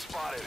spotted.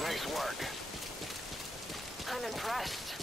Nice work. I'm impressed.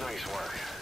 Nice work.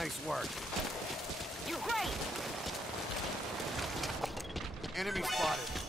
Nice work. You're great! Enemy spotted.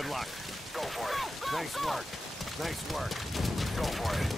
Good luck. Go for it. Nice work. Nice work. Go for it.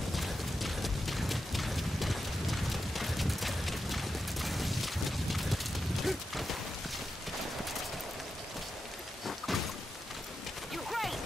You're great!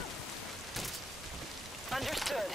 Understood.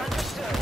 Understood.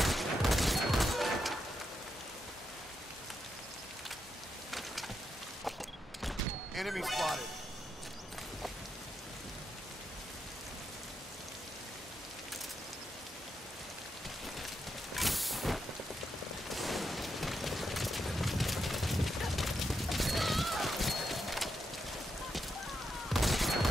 Enemy spotted.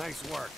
Nice work.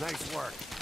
Nice work.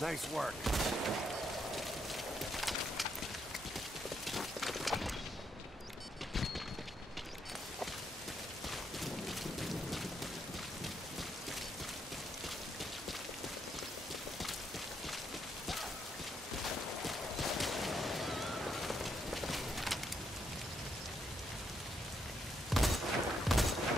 Nice work.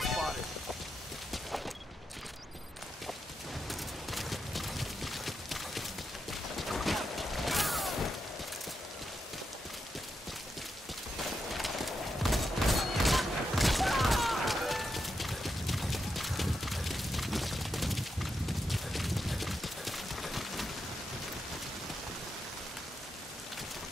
Spotted.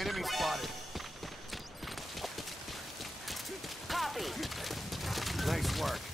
Enemy spotted. Copy. Nice work.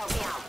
Help me out.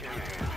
Yeah.